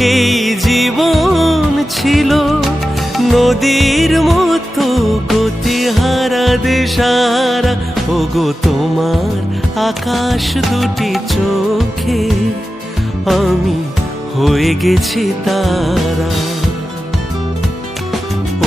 এই জীবন ছিল। নদীর মতো গতিহারা দেশারা ওগো, তোমার আকাশ দুটি চোখে আমি হয়ে গেছি তারা।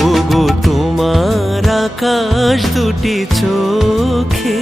ওগো, তোমার আকাশ দুটি চোখে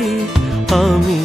আমি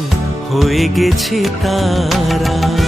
হয়ে গেছি তারা।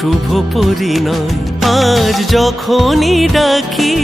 শুভ পরিণয়। আজ যখনই ডাকি,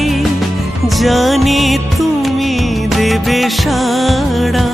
জানি তুমি দেবে সাড়া।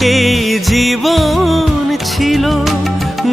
এই জীবন ছিল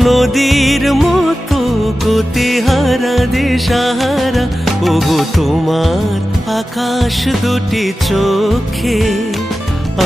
নদীর মতো গতিহারা দেশাহারা। ওগো, তোমার আকাশ দুটি চোখে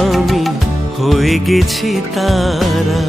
আমি হয়ে গেছি তারা।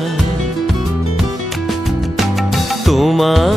তোমার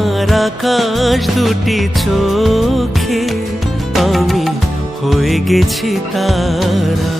আকাশ দুটি চোখে আমি হয়ে গেছি তারা।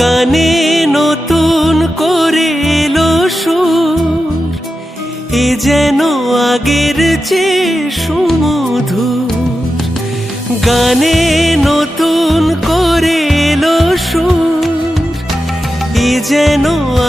গানে নতুন করে এলো সুর, এ যেন আগের চেয়ে সুমধুর। গানে যেন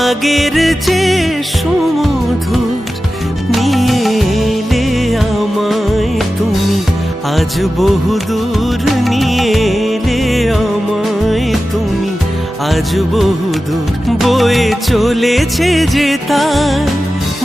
আগের যে সুমধুর নিয়ে এলে আমায় তুমি, আজ বহুদূর নিয়ে এলে আমায় তুমি, আজ বহু বহুদূর বয়ে চলেছে যে তার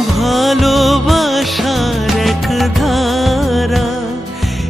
ভালোবাসার এক ধারা।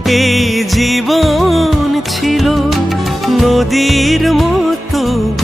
এই জীবন ছিল নদীর মতো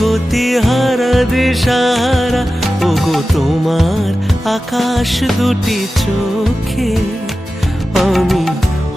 গতিহারা দেশাহারা, ওগো তোমার আকাশ দুটি চোখে আমি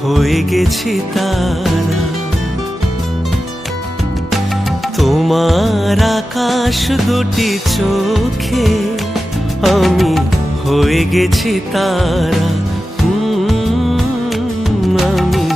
হয়ে গেছি তারা। তোমার আকাশ দুটি চোখে আমি হয়ে গেছি তারা। আমি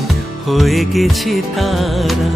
হয়ে গেছি তারা।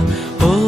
ও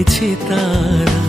হয়ে তারা।